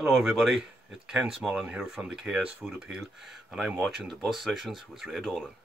Hello everybody, it's Ken Smollen here from the KS Food Appeal and I'm watching the bus sessions with Ray Dolan.